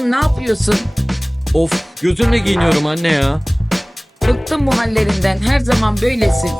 Oğlum ne yapıyorsun? Of gözümle giyiniyorum anne ya. Bıktım bu hallerinden. Her zaman böylesin.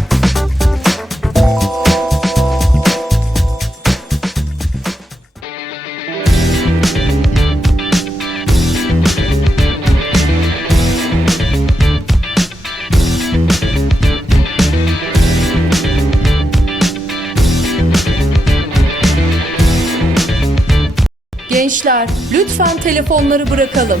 Gençler, lütfen telefonları bırakalım.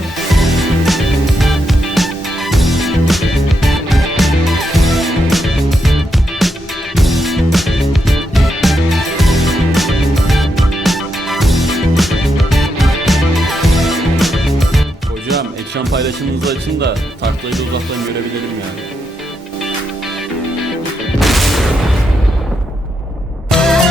Hocam ekran paylaşımınızı açın da taklayı uzaktan görebilelim yani.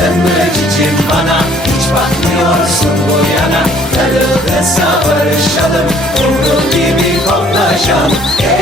Sarıldın cicim bana Hiç bakmıyorsun bu yana. Darıldıysa barışalım Kumru gibi koklaşalım.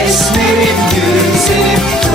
Esmerim Dur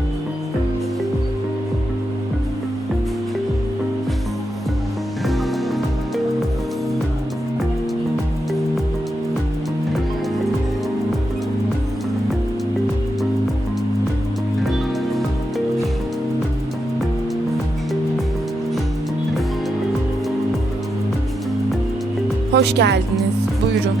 Hoş geldiniz. Buyurun.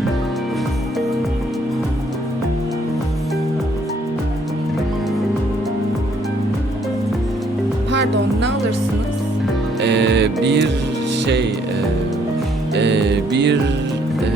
Pardon, ne alırsınız? Ee, bir şey e, e, bir e,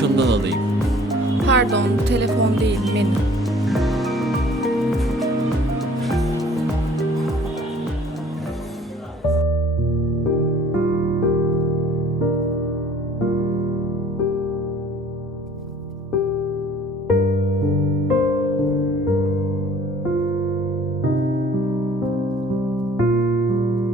şundan alayım. Pardon, telefon değil, menü.